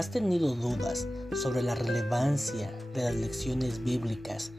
¿Has tenido dudas sobre la relevancia de las lecciones bíblicas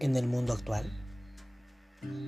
en el mundo actual?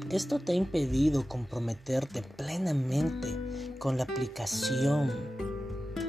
¿Esto te ha impedido comprometerte plenamente con la aplicación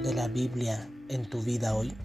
de la Biblia en tu vida hoy?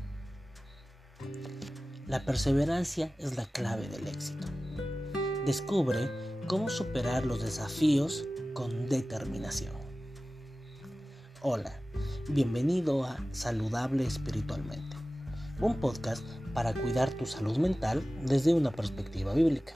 La perseverancia es la clave del éxito. Descubre cómo superar los desafíos con determinación. Hola, bienvenido a Saludable Espiritualmente, un podcast para cuidar tu salud mental desde una perspectiva bíblica,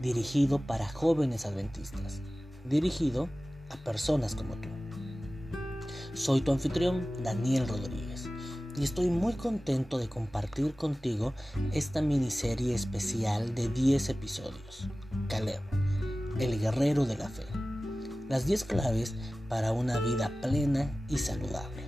dirigido para jóvenes adventistas, dirigido a personas como tú. Soy tu anfitrión, Daniel Rodríguez y estoy muy contento de compartir contigo esta miniserie especial de 10 episodios. Caleb, el guerrero de la fe. Las 10 claves para una vida plena y saludable,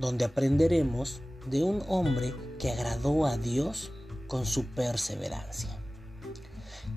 donde aprenderemos de un hombre que agradó a Dios con su perseverancia.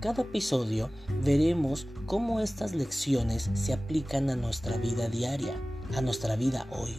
Cada episodio veremos cómo estas lecciones se aplican a nuestra vida diaria, a nuestra vida hoy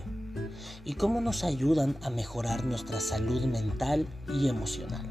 y cómo nos ayudan a mejorar nuestra salud mental y emocional.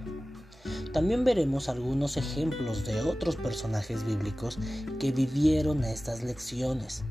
También veremos algunos ejemplos de otros personajes bíblicos que vivieron estas lecciones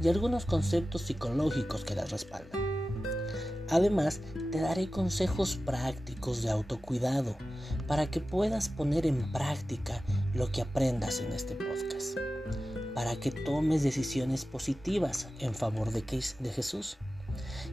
y algunos conceptos psicológicos que las respaldan. Además, te daré consejos prácticos de autocuidado para que puedas poner en práctica lo que aprendas en este podcast, para que tomes decisiones positivas en favor de, Jesús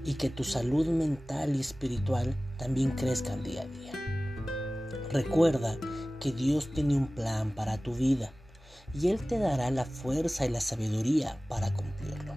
y que tu salud mental y espiritual también crezcan día a día. Recuerda que Dios tiene un plan para tu vida y Él te dará la fuerza y la sabiduría para cumplirlo.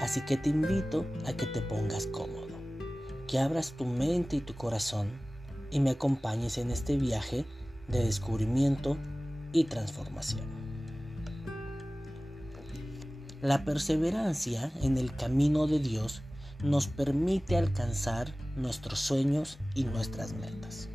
Así que te invito a que te pongas cómodo, que abras tu mente y tu corazón y me acompañes en este viaje de descubrimiento y transformación. La perseverancia en el camino de Dios nos permite alcanzar nuestros sueños y nuestras metas.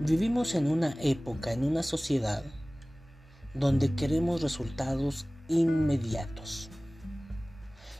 Vivimos en una época, en una sociedad, donde queremos resultados inmediatos,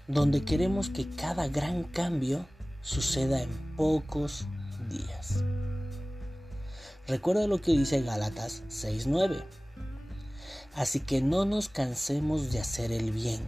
donde queremos que cada gran cambio suceda en pocos días. Recuerda lo que dice Gálatas 6:9. Así que no nos cansemos de hacer el bien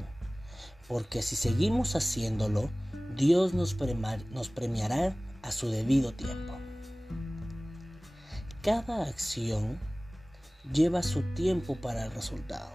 porque si seguimos haciéndolo, Dios nos, premiará a su debido tiempo. Cada acción lleva su tiempo para el resultado.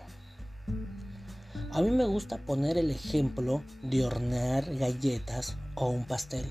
A mí me gusta poner el ejemplo de hornear galletas o un pastel.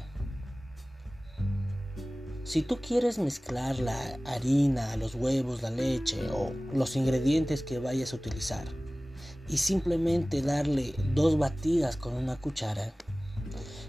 Si tú quieres mezclar la harina, los huevos, la leche o los ingredientes que vayas a utilizar, y simplemente darle dos batidas con una cuchara,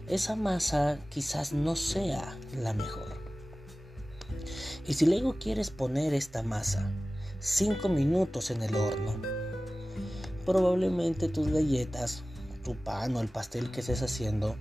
esa masa quizás no sea la mejor. Y si luego quieres poner esta masa 5 minutos en el horno, probablemente tus galletas, tu pan o el pastel que estés haciendo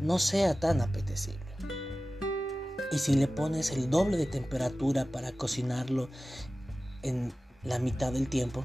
no sea tan apetecible. Y si le pones el doble de temperatura para cocinarlo en la mitad del tiempo,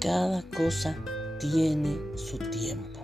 cada cosa tiene su tiempo.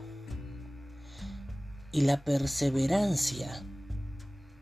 Y la perseverancia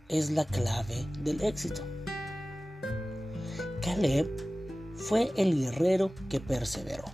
es la clave del éxito. Caleb fue el guerrero que perseveró.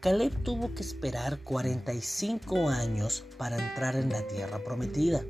Caleb tuvo que esperar 45 años para entrar en la tierra prometida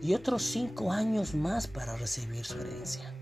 y otros 5 años más para recibir su herencia.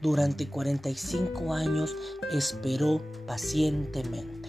Durante 45 años esperó pacientemente.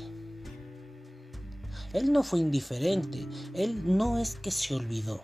Él no fue indiferente, él no es que se olvidó.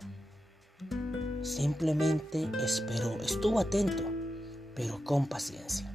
Simplemente esperó, estuvo atento, pero con paciencia.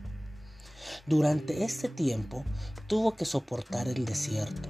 Durante este tiempo tuvo que soportar el desierto,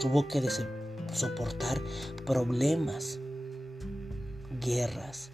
tuvo que soportar problemas, guerras,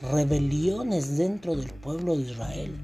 rebeliones dentro del pueblo de Israel,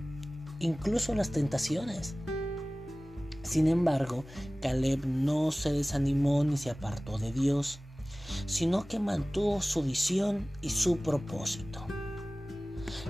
incluso las tentaciones. Sin embargo, Caleb no se desanimó ni se apartó de Dios, sino que mantuvo su visión y su propósito.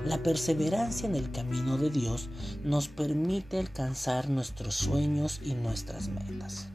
La perseverancia en el camino de Dios nos permite alcanzar nuestros sueños y nuestras metas.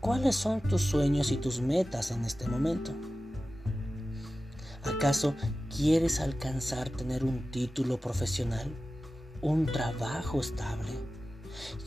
¿Cuáles son tus sueños y tus metas en este momento? ¿Acaso quieres alcanzar tener un título profesional? ¿Un trabajo estable?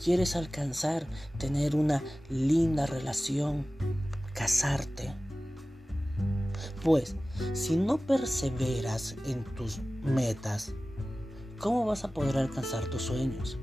¿Quieres alcanzar tener una linda relación? ¿Casarte? Pues, si no perseveras en tus metas, ¿cómo vas a poder alcanzar tus sueños?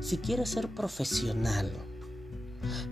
Si quieres ser profesional,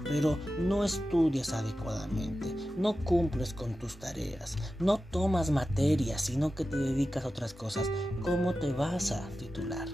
pero no estudias adecuadamente, no cumples con tus tareas, no tomas materias, sino que te dedicas a otras cosas, ¿cómo te vas a titular?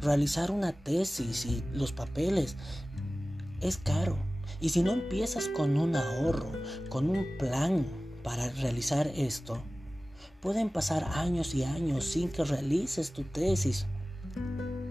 Realizar una tesis y los papeles es caro. Y si no empiezas con un ahorro, con un plan para realizar esto, pueden pasar años y años sin que realices tu tesis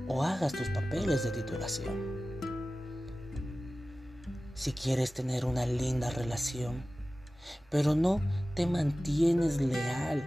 o hagas tus papeles de titulación. Si quieres tener una linda relación, pero no te mantienes leal.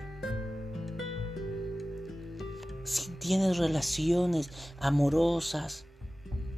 Si tienes relaciones amorosas,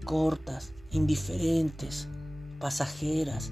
cortas, indiferentes, pasajeras,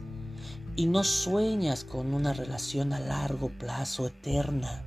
y no sueñas con una relación a largo plazo eterna,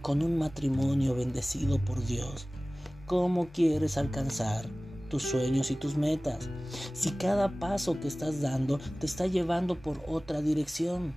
con un matrimonio bendecido por Dios, ¿cómo quieres alcanzar tus sueños y tus metas? Si cada paso que estás dando te está llevando por otra dirección.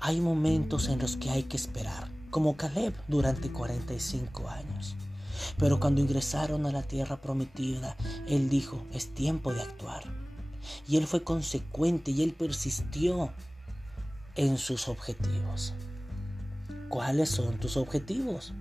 Hay momentos en los que hay que esperar, como Caleb durante 45 años. Pero cuando ingresaron a la tierra prometida, él dijo, es tiempo de actuar. Y él fue consecuente y él persistió en sus objetivos. ¿Cuáles son tus objetivos?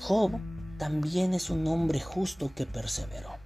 Job también es un hombre justo que perseveró.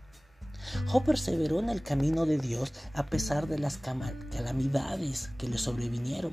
Job perseveró en el camino de Dios a pesar de las calamidades que le sobrevinieron.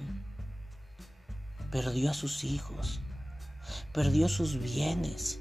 Perdió a sus hijos, perdió sus bienes.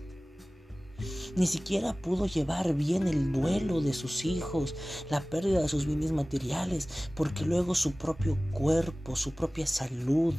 Ni siquiera pudo llevar bien el duelo de sus hijos, la pérdida de sus bienes materiales, porque luego su propio cuerpo, su propia salud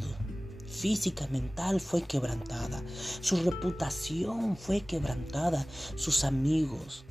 física, mental fue quebrantada. Su reputación fue quebrantada. Sus amigos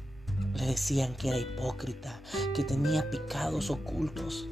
le decían que era hipócrita, que tenía pecados ocultos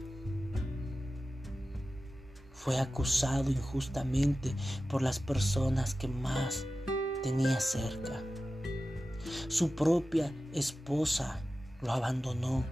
fue acusado injustamente por las personas que más tenía cerca. Su propia esposa lo abandonó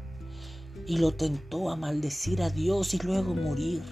y lo tentó a maldecir a Dios y luego morir.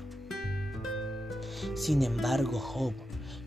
Sin embargo, Job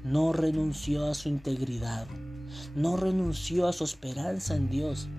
no renunció a su integridad, no renunció a su esperanza en Dios,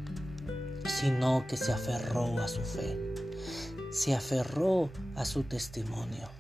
sino que se aferró a su fe, se aferró a su testimonio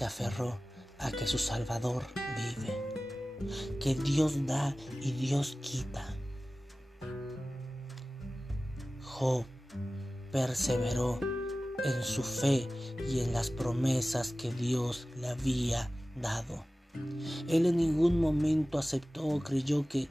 se aferró a que su Salvador vive, que Dios da y Dios quita. Job perseveró en su fe y en las promesas que Dios le había dado. Él en ningún momento aceptó o creyó que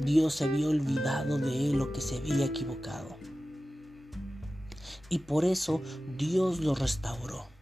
Dios se había olvidado de él o que se había equivocado. Y por eso Dios lo restauró.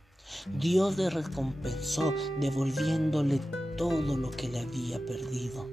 Dios le recompensó devolviéndole todo lo que le había perdido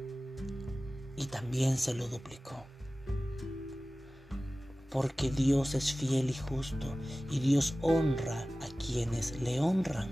y también se lo duplicó. Porque Dios es fiel y justo y Dios honra a quienes le honran.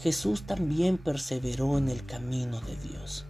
Jesús también perseveró en el camino de Dios.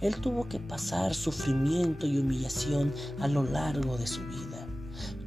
Él tuvo que pasar sufrimiento y humillación a lo largo de su vida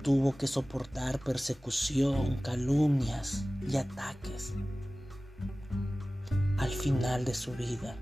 tuvo que soportar persecución, calumnias y ataques. Al final de su vida,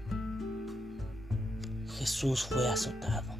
Jesús fue azotado.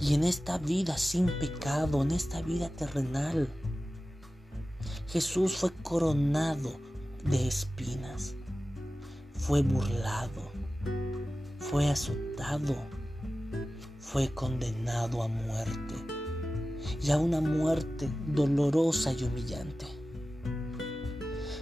Y en esta vida sin pecado, en esta vida terrenal, Jesús fue coronado de espinas, fue burlado, fue azotado fue condenado a muerte y a una muerte dolorosa y humillante.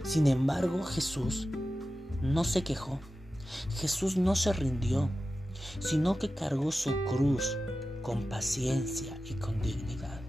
Sin embargo, Jesús no se quejó, Jesús no se rindió, sino que cargó su cruz con paciencia y con dignidad.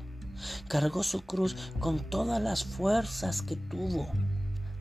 Cargó su cruz con todas las fuerzas que tuvo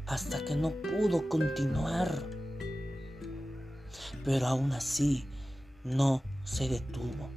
hasta que no pudo continuar. Pero aún así no se detuvo.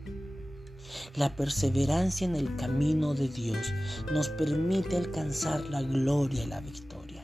La perseverancia en el camino de Dios nos permite alcanzar la gloria y la victoria.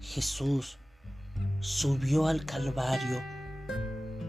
Jesús subió al Calvario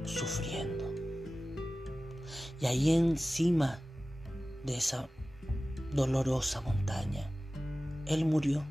sufriendo. Y ahí encima de esa dolorosa montaña, Él murió.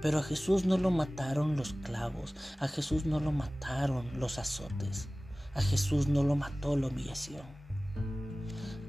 Pero a Jesús no lo mataron los clavos, a Jesús no lo mataron los azotes, a Jesús no lo mató la humillación.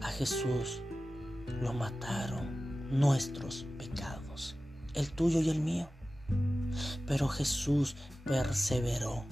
A Jesús lo mataron nuestros pecados, el tuyo y el mío. Pero Jesús perseveró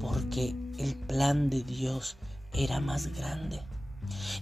porque el plan de Dios era más grande.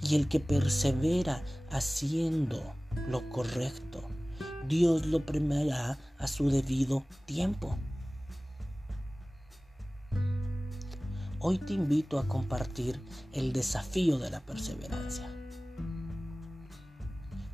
Y el que persevera haciendo lo correcto, Dios lo premiará a su debido tiempo. Hoy te invito a compartir el desafío de la perseverancia.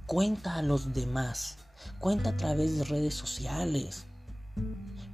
Cuenta a los demás, cuenta a través de redes sociales.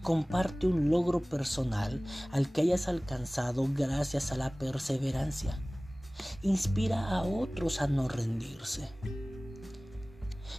Comparte un logro personal al que hayas alcanzado gracias a la perseverancia. Inspira a otros a no rendirse.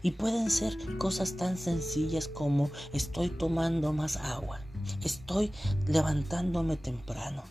Y pueden ser cosas tan sencillas como estoy tomando más agua, estoy levantándome temprano,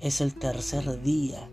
es el tercer día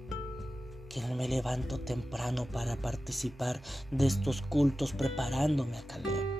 que me levanto temprano para participar de estos cultos preparándome a Caleb.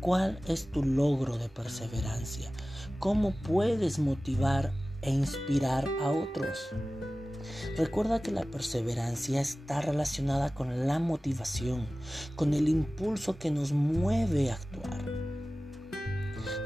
¿Cuál es tu logro de perseverancia? ¿Cómo puedes motivar e inspirar a otros? Recuerda que la perseverancia está relacionada con la motivación, con el impulso que nos mueve a actuar.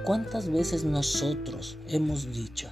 ¿Cuántas veces nosotros hemos dicho,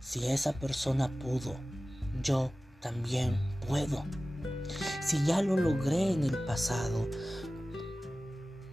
si esa persona pudo, yo también puedo? Si ya lo logré en el pasado,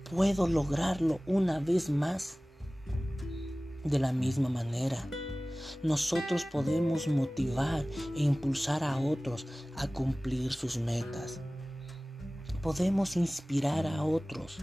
puedo lograrlo una vez más. De la misma manera, nosotros podemos motivar e impulsar a otros a cumplir sus metas. Podemos inspirar a otros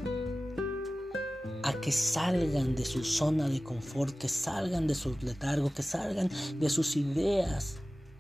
a que salgan de su zona de confort, que salgan de sus letargos, que salgan de sus ideas,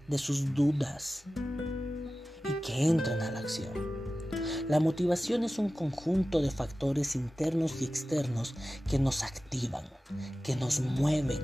de sus dudas y que entren a la acción. La motivación es un conjunto de factores internos y externos que nos activan, que nos mueven,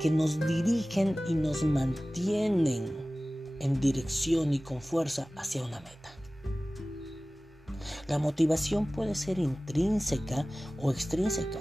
que nos dirigen y nos mantienen en dirección y con fuerza hacia una meta. La motivación puede ser intrínseca o extrínseca.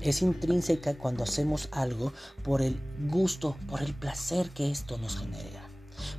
Es intrínseca cuando hacemos algo por el gusto, por el placer que esto nos genera,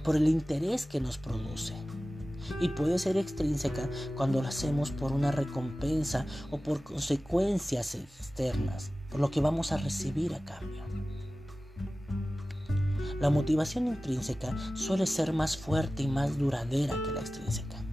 por el interés que nos produce. Y puede ser extrínseca cuando lo hacemos por una recompensa o por consecuencias externas, por lo que vamos a recibir a cambio. La motivación intrínseca suele ser más fuerte y más duradera que la extrínseca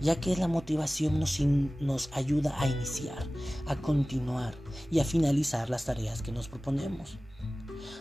ya que la motivación nos, nos ayuda a iniciar, a continuar y a finalizar las tareas que nos proponemos.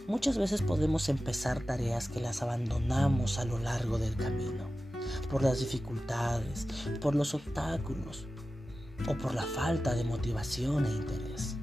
Muchas veces podemos empezar tareas que las abandonamos a lo largo del camino, por las dificultades, por los obstáculos o por la falta de motivación e interés.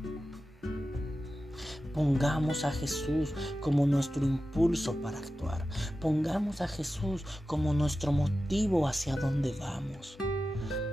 Pongamos a Jesús como nuestro impulso para actuar. Pongamos a Jesús como nuestro motivo hacia dónde vamos.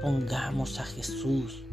Pongamos a Jesús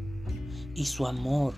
y su amor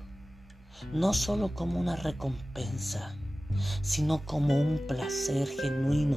no solo como una recompensa, sino como un placer genuino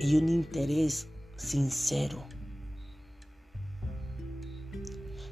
y un interés sincero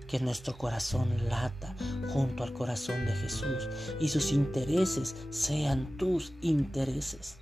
que nuestro corazón lata junto al corazón de Jesús y sus intereses sean tus intereses.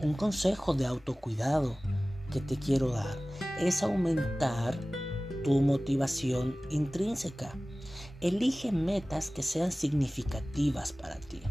Un consejo de autocuidado que te quiero dar es aumentar tu motivación intrínseca. Elige metas que sean significativas para ti,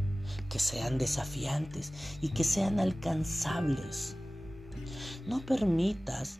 que sean desafiantes y que sean alcanzables. No permitas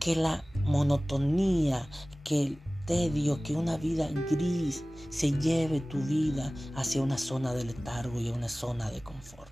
que la monotonía, que el tedio, que una vida gris se lleve tu vida hacia una zona de letargo y una zona de confort.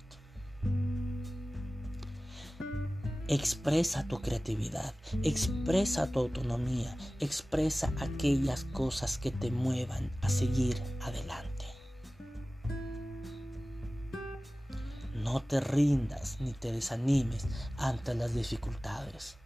Expresa tu creatividad, expresa tu autonomía, expresa aquellas cosas que te muevan a seguir adelante. No te rindas ni te desanimes ante las dificultades.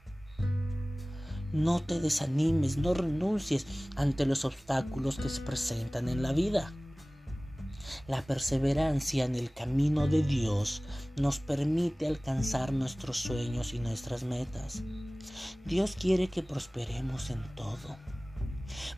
No te desanimes, no renuncies ante los obstáculos que se presentan en la vida. La perseverancia en el camino de Dios nos permite alcanzar nuestros sueños y nuestras metas. Dios quiere que prosperemos en todo.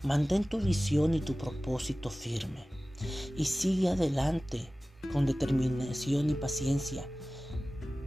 Mantén tu visión y tu propósito firme y sigue adelante con determinación y paciencia,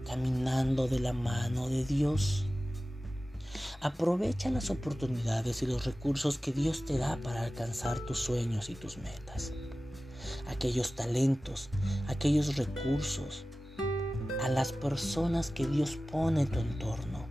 caminando de la mano de Dios. Aprovecha las oportunidades y los recursos que Dios te da para alcanzar tus sueños y tus metas aquellos talentos, aquellos recursos, a las personas que Dios pone en tu entorno.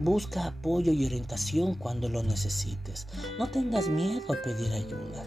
Busca apoyo y orientación cuando lo necesites. No tengas miedo a pedir ayuda.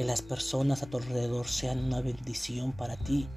Que las personas a tu alrededor sean una bendición para ti.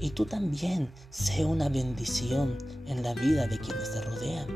Y tú también sea una bendición en la vida de quienes te rodean.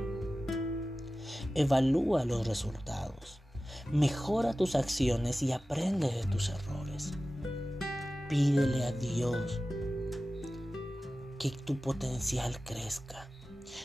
Evalúa los resultados. Mejora tus acciones y aprende de tus errores. Pídele a Dios que tu potencial crezca.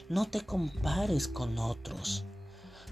No te compares con otros.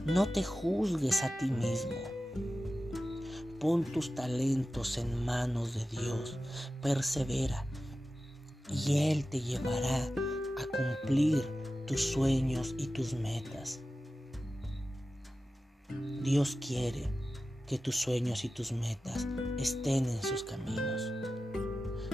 No te juzgues a ti mismo. Pon tus talentos en manos de Dios. Persevera y Él te llevará a cumplir tus sueños y tus metas. Dios quiere que tus sueños y tus metas estén en sus caminos.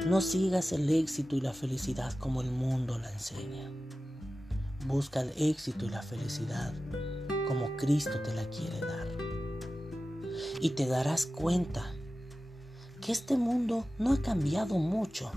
No sigas el éxito y la felicidad como el mundo la enseña. Busca el éxito y la felicidad como Cristo te la quiere dar. Y te darás cuenta que este mundo no ha cambiado mucho.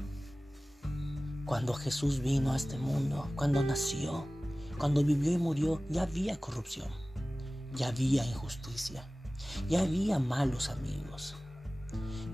Cuando Jesús vino a este mundo, cuando nació, cuando vivió y murió, ya había corrupción ya había injusticia, ya había malos amigos,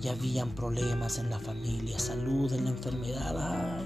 ya habían problemas en la familia, salud, en la enfermedad.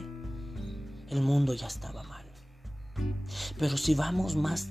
el mundo ya estaba mal. Pero si vamos más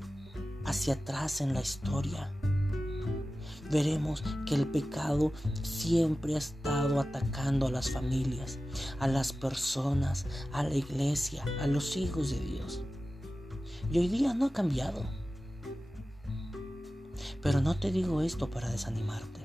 hacia atrás en la historia, veremos que el pecado siempre ha estado atacando a las familias, a las personas, a la iglesia, a los hijos de Dios. Y hoy día no ha cambiado. Pero no te digo esto para desanimarte.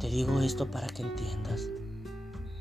Te digo esto para que entiendas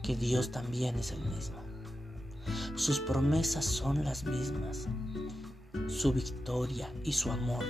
que Dios también es el mismo. Sus promesas son las mismas. Su victoria y su amor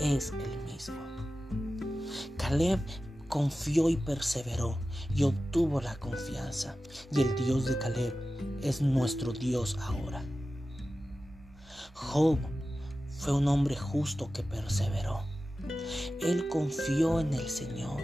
es el mismo. Caleb confió y perseveró y obtuvo la confianza. Y el Dios de Caleb es nuestro Dios ahora. Job fue un hombre justo que perseveró. Él confió en el Señor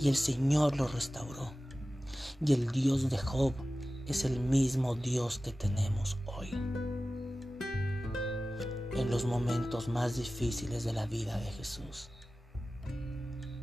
y el Señor lo restauró. Y el Dios de Job es el mismo Dios que tenemos hoy. En los momentos más difíciles de la vida de Jesús,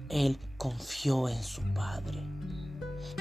Él confió en su Padre.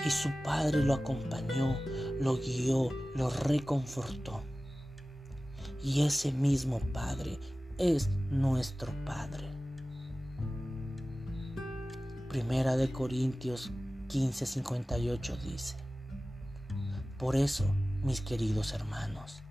Y su Padre lo acompañó, lo guió, lo reconfortó. Y ese mismo Padre es nuestro Padre. Primera de Corintios 15:58 dice, Por eso, mis queridos hermanos,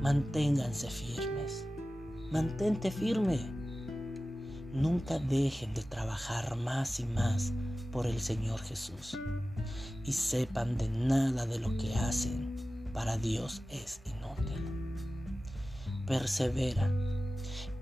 manténganse firmes, mantente firme. Nunca dejen de trabajar más y más por el Señor Jesús y sepan de nada de lo que hacen para Dios es inútil. Persevera,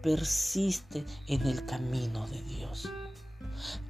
persiste en el camino de Dios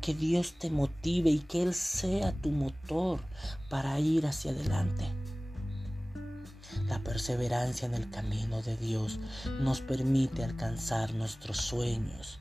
que Dios te motive y que Él sea tu motor para ir hacia adelante. La perseverancia en el camino de Dios nos permite alcanzar nuestros sueños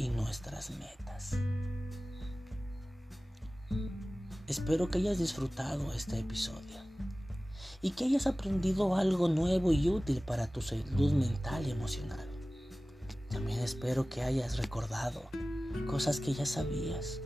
y nuestras metas. Espero que hayas disfrutado este episodio y que hayas aprendido algo nuevo y útil para tu salud mental y emocional. También espero que hayas recordado cosas que ya sabías.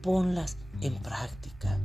Ponlas en práctica.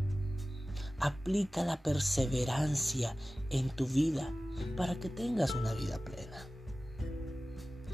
Aplica la perseverancia en tu vida para que tengas una vida plena.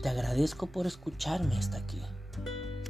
Te agradezco por escucharme hasta aquí.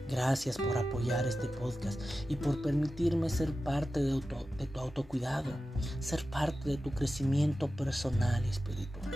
Gracias por apoyar este podcast y por permitirme ser parte de, de, tu autocuidado, ser parte de tu crecimiento personal y espiritual.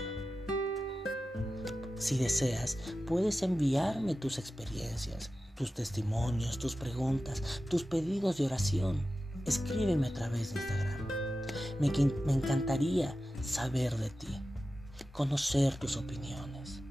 Si deseas, puedes enviarme tus experiencias, tus testimonios, tus preguntas, tus pedidos de oración. Escríbeme a través de Instagram. Me encantaría saber de ti, conocer tus opiniones.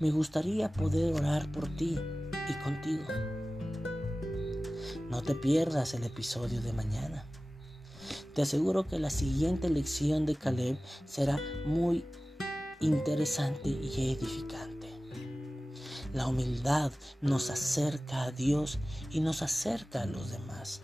Me gustaría poder orar por ti y contigo. No te pierdas el episodio de mañana. Te aseguro que la siguiente lección de Caleb será muy interesante y edificante. La humildad nos acerca a Dios y nos acerca a los demás.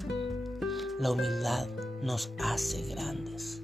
La humildad nos hace grandes.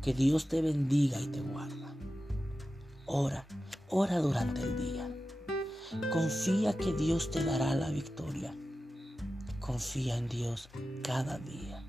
Que Dios te bendiga y te guarda. Ora, ora durante el día. Confía que Dios te dará la victoria. Confía en Dios cada día.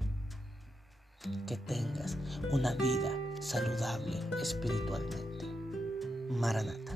Que tengas una vida saludable espiritualmente. Maranata.